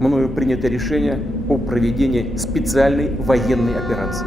мною принято решение о проведении специальной военной операции.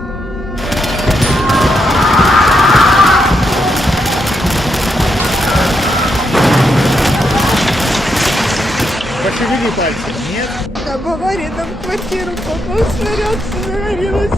Пошевели пальцем. Нет? Там авария, там в квартиру попал снаряд, загорелась.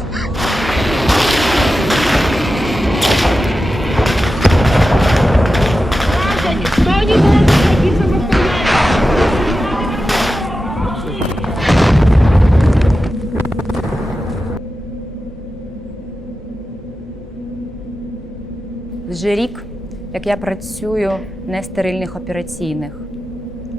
Вже рік, як я працюю в нестерильних операційних.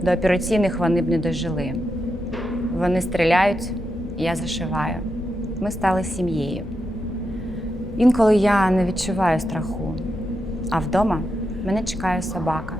До операційних вони б не дожили. Вони стріляють, я зашиваю. Ми стали сім'єю. Інколи я не відчуваю страху, а вдома мене чекає собака.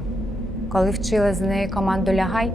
Коли вчила з нею команду лягай,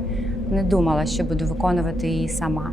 не думала, що буду виконувати її сама.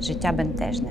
Життя бентежне.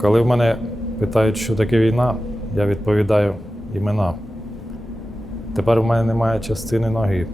Коли в мене питають, що таке війна, я відповідаю імена. Тепер в мене немає частини ноги,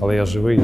але я живий.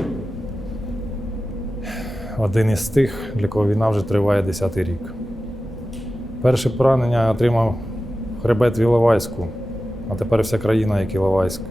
Один із тих, для кого війна вже триває 10-й рік. Перше поранення отримав хребет в Іловайську, а тепер вся країна, як Іловайськ.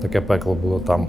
Таке пекло було там.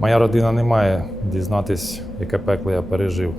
Моя родина не має дізнатись, яке пекло я пережив.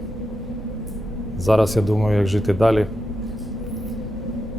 Зараз я думаю, як жити далі.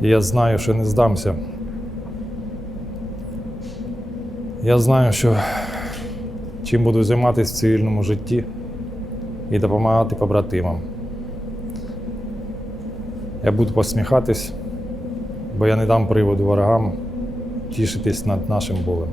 І я знаю, що не здамся. Я знаю, що чим буду займатися в цивільному житті і допомагати побратимам. Я буду посміхатись, бо я не дам приводу ворогам тішитись над нашим болем.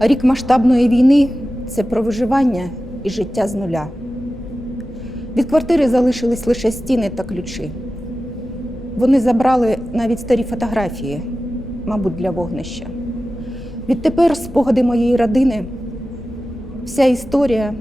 Рік масштабної війни це про виживання і життя з нуля. Від квартири залишились лише стіни та ключі. Вони забрали навіть старі фотографії, мабуть, для вогнища. Відтепер спогади моєї родини, вся історія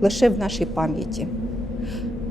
лише в нашій пам'яті.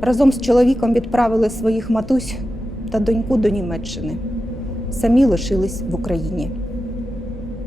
Разом з чоловіком відправили своїх матусь та доньку до Німеччини. Самі лишились в Україні.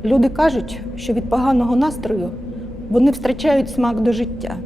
Люди кажуть, що від поганого настрою вони втрачають смак до життя.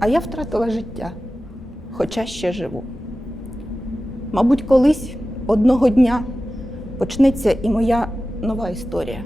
А я втратила життя, хоча ще живу. Мабуть, колись одного дня почнеться і моя нова історія.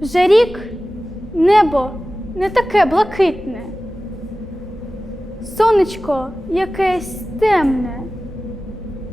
Вже рік небо не таке блакитне. Сонечко якесь темне.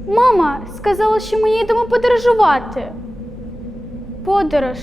Мама сказала, що ми їдемо подорожувати. Подорож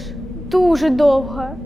дуже довга.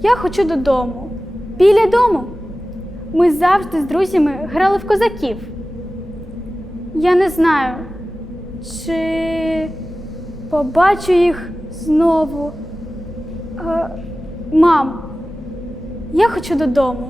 Я хочу додому. Біля дому. Ми завжди з друзями грали в козаків. Я не знаю, чи побачу їх знову. Е, мам, я хочу додому.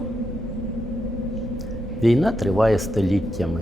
Війна триває століттями.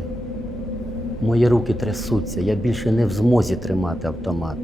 Мої руки трясуться, я більше не в змозі тримати автомат.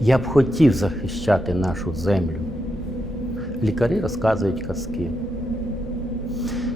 Я б хотів захищати нашу землю. Лікарі розказують казки.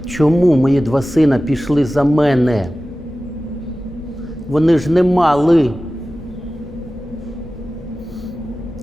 Чому мої два сина пішли за мене? Вони ж не мали.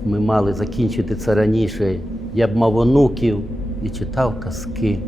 Ми мали закінчити це раніше. Я б мав онуків і читав казки.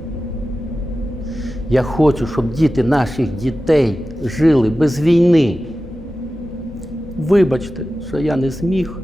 Я хочу, щоб діти наших дітей жили без війни. Вибачте, що я не зміг.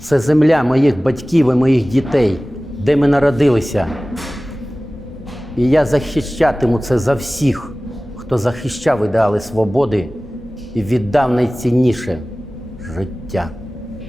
Це земля моїх батьків і моїх дітей, де ми народилися. І я захищатиму це за всіх, хто захищав ідеали свободи і віддав найцінніше життя.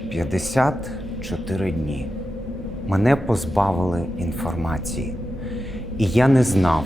54 дні. Мене позбавили інформації, і я не знав,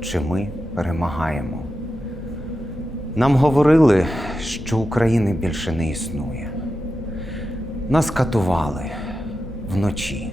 чи ми перемагаємо. Нам говорили, що України більше не існує. Нас катували вночі.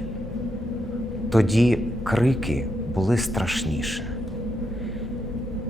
Тоді крики були страшніше.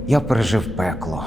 Я пережив пекло.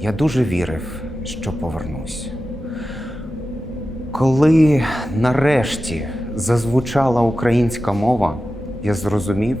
Я дуже вірив, що повернусь. Коли нарешті зазвучала українська мова, я зрозумів,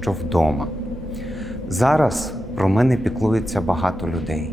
що вдома. Зараз про мене піклується багато людей.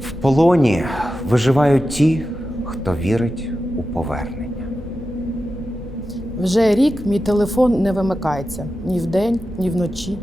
В полоні виживають ті, хто вірить у повернення. Вже рік мій телефон не вимикається ні вдень, ні вночі.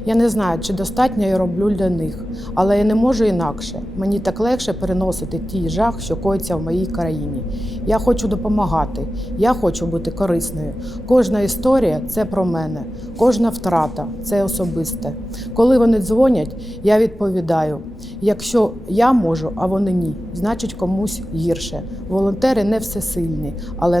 Я не знаю, чи достатньо я роблю для них, але я не можу інакше. Мені так легше переносити ті жах, що коїться в моїй країні. Я хочу допомагати, я хочу бути корисною. Кожна історія це про мене, кожна втрата це особисте. Коли вони дзвонять, я відповідаю: якщо я можу, а вони ні, значить комусь гірше. Волонтери не всесильні, але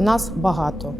нас багато.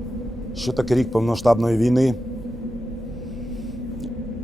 Що таке рік повномасштабної війни?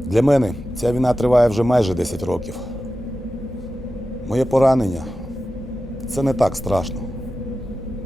Для мене ця війна триває вже майже 10 років. Моє поранення це не так страшно.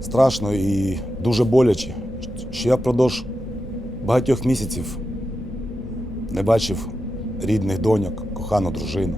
Страшно і дуже боляче, що я впродовж багатьох місяців не бачив рідних доньок, кохану дружину.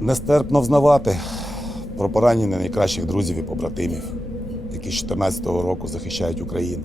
Нестерпно взнавати про поранення найкращих друзів і побратимів, які з 2014 року захищають Україну.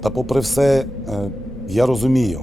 Та попри все, е, я розумію,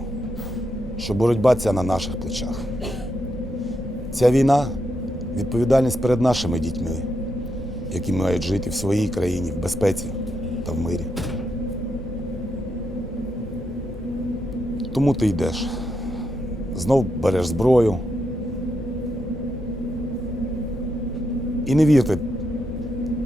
що боротьба ця на наших плечах. Ця війна відповідальність перед нашими дітьми, які мають жити в своїй країні, в безпеці та в мирі. Тому ти йдеш. Знов береш зброю. І не вірте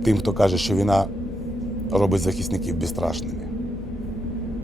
тим, хто каже, що війна робить захисників безстрашними.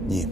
Ні.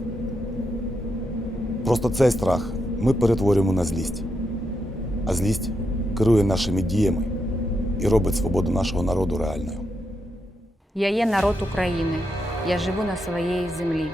Просто цей страх ми перетворюємо на злість. А злість керує нашими діями і робить свободу нашого народу реальною. Я є народ України. Я живу на своїй землі.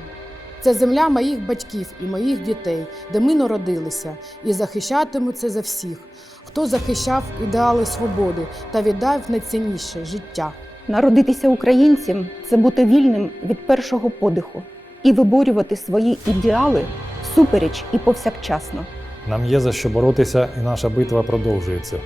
Це земля моїх батьків і моїх дітей, де ми народилися, і захищатиму це за всіх, хто захищав ідеали свободи та віддав найцінніше життя. Народитися українцем це бути вільним від першого подиху і виборювати свої ідеали всупереч і повсякчасно. Нам є за що боротися, і наша битва продовжується.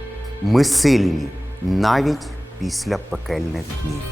Ми сильні навіть після пекельних днів.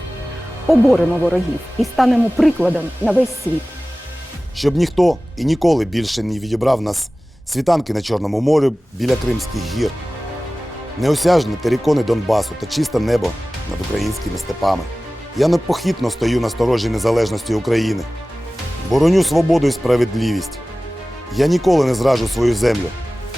Поборемо ворогів і станемо прикладом на весь світ. Щоб ніхто і ніколи більше не відібрав нас світанки на Чорному морі біля Кримських гір, неосяжні терикони Донбасу та чисте небо над українськими степами. Я непохитно стою на сторожі незалежності України, бороню свободу і справедливість. Я ніколи не зражу свою землю,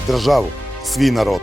державу, свій народ.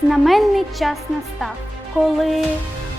Знаменний час настав, коли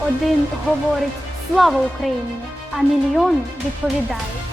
один говорить Слава Україні, а мільйони відповідають.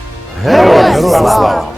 Героям слава!